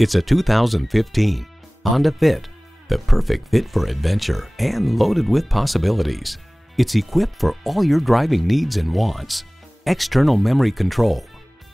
It's a 2015 Honda Fit, the perfect fit for adventure and loaded with possibilities. It's equipped for all your driving needs and wants. External memory control,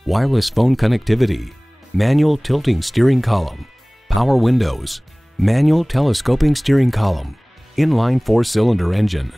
wireless phone connectivity, manual tilting steering column, power windows, manual telescoping steering column, inline four-cylinder engine,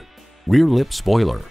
rear lip spoiler,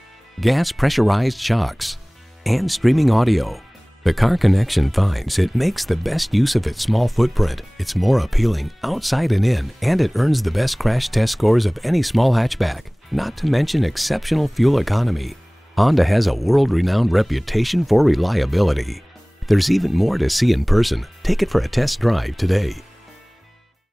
gas pressurized shocks, and streaming audio. The Car Connection finds it makes the best use of its small footprint, it's more appealing outside and in, and it earns the best crash test scores of any small hatchback, not to mention exceptional fuel economy. Honda has a world-renowned reputation for reliability. There's even more to see in person. Take it for a test drive today.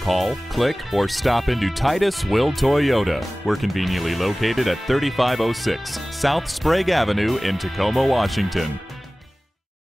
Call, click, or stop into Titus Will Toyota. We're conveniently located at 3506 South Sprague Avenue in Tacoma, Washington.